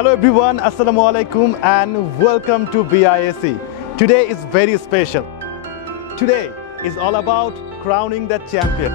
Hello everyone, Assalamu alaikum and welcome to BISC. Today is very special. Today is all about crowning the champion.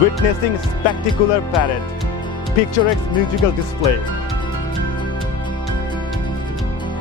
Witnessing spectacular parade, picturesque musical display,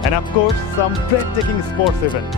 and of course some breathtaking sports event.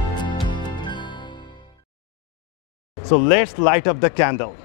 So let's light up the candle.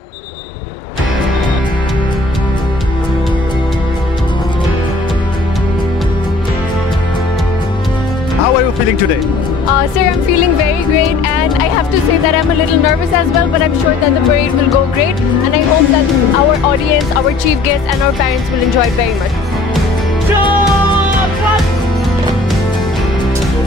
You feeling today? Uh, sir, I'm feeling very great and I have to say that I'm a little nervous as well, but I'm sure that the parade will go great and I hope that our audience, our chief guests and our parents will enjoy it very much.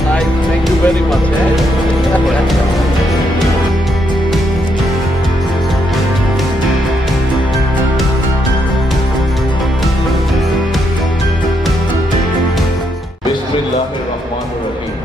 Nice. Thank you very much. eh? Bismillahirrahmanirrahim.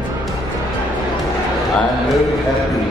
I am very happy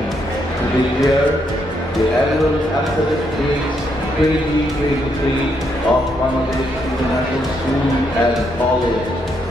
to declare the annual Athletic Meets 2023 of Bangladesh International School and College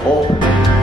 open.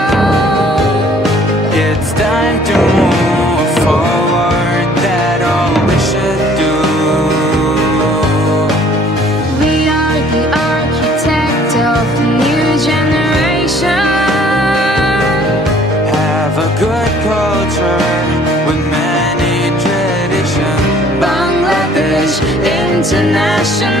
International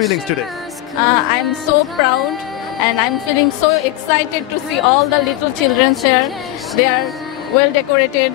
feelings today? Uh, I'm so proud and I'm feeling so excited to see all the little children here. They are well decorated,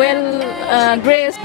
well uh, dressed.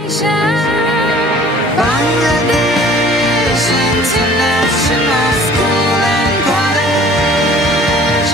Bangladesh International School and College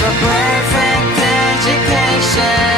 for perfect education.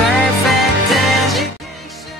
Perfect education.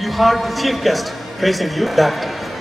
you heard the chief guest praising you that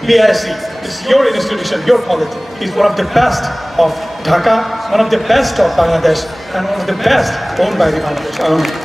BISC is your institution, your polity. It's one of the best of Dhaka, one of the best of Bangladesh, and one of the best owned by the Bangladesh. Um,